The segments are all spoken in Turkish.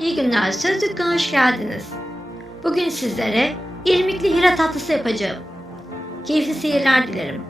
İyi günler. Söz Dükkanı'na hoş geldiniz. Bugün sizlere irmikli hira tatlısı yapacağım. Keyifli seyirler dilerim.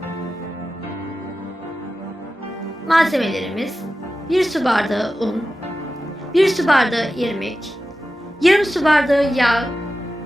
Malzemelerimiz 1 su bardağı un, 1 su bardağı irmik, yarım su bardağı yağ,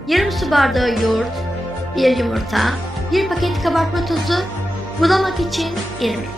yarım su bardağı yoğurt, 1 yumurta, 1 paket kabartma tozu, bulamak için irmik.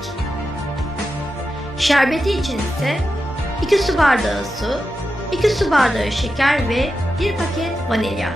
Şerbeti için ise 2 su bardağı su, 2 su bardağı şeker ve 1 paket vanilya.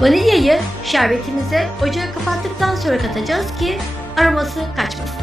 Vanilyayı şerbetimize ocağı kapattıktan sonra katacağız ki aroması kaçmasın.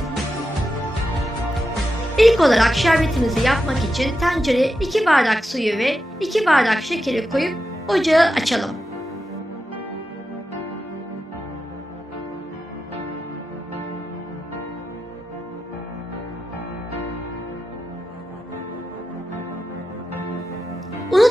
İlk olarak şerbetimizi yapmak için tencereye 2 bardak suyu ve 2 bardak şekeri koyup ocağı açalım.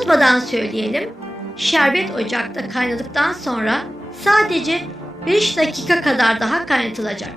Unutmadan söyleyelim. Şerbet ocakta kaynadıktan sonra sadece 5 dakika kadar daha kaynatılacak.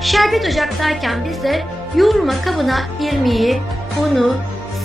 Şerbet ocaktayken biz de yoğurma kabına irmiği, unu,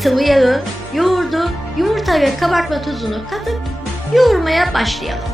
sıvı yağı, yoğurdu, yumurta ve kabartma tuzunu katıp yoğurmaya başlayalım.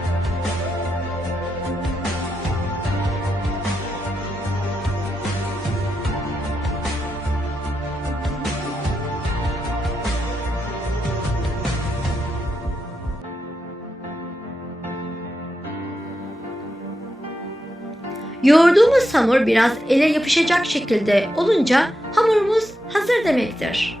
Yoğurduğumuz hamur biraz ele yapışacak şekilde olunca hamurumuz hazır demektir.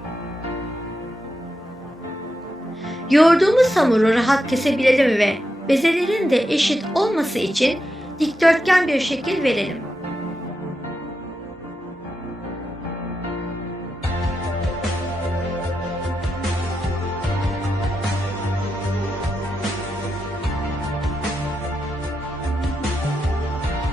Yoğurduğumuz hamuru rahat kesebilelim ve bezelerin de eşit olması için dikdörtgen bir şekil verelim.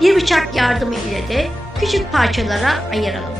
Bir bıçak yardımı ile de küçük parçalara ayıralım.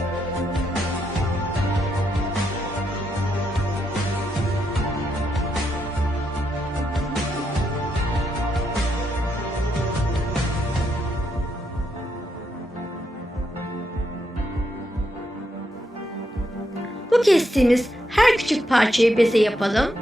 Bu kestiğimiz her küçük parçayı beze yapalım.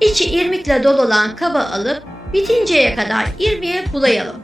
İçi irmikle dolu olan kaba alıp bitinceye kadar irmiğe bulayalım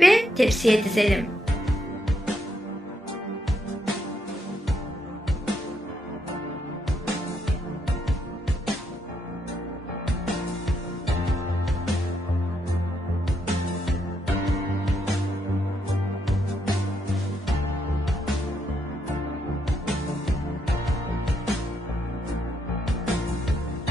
ve tepsiye dizelim.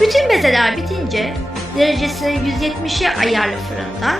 Bütün bezeler bitince derecesini 170'e ayarlı fırında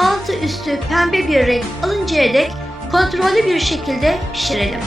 altı üstü pembe bir renk alıncaya dek kontrollü bir şekilde pişirelim.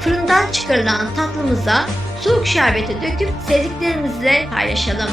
Fırından çıkarılan tatlımıza soğuk şerbeti döküp sevdiklerimizle paylaşalım.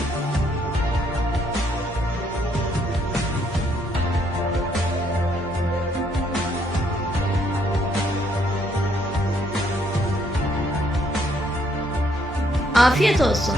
Afiyet olsun.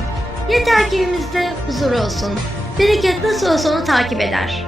Yeter ki evimizde huzur olsun. Bereket nasıl olsa onu takip eder.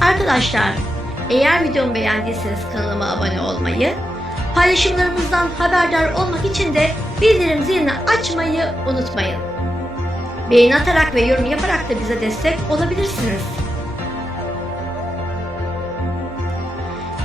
Arkadaşlar, eğer videomu beğendiyseniz kanalıma abone olmayı, paylaşımlarımızdan haberdar olmak için de bildirim zilini açmayı unutmayın. Beğeni atarak ve yorum yaparak da bize destek olabilirsiniz.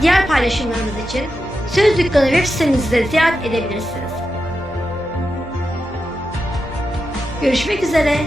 Diğer paylaşımlarımız için Söz Dükkanı web sitemizde ziyaret edebilirsiniz. Görüşmek üzere.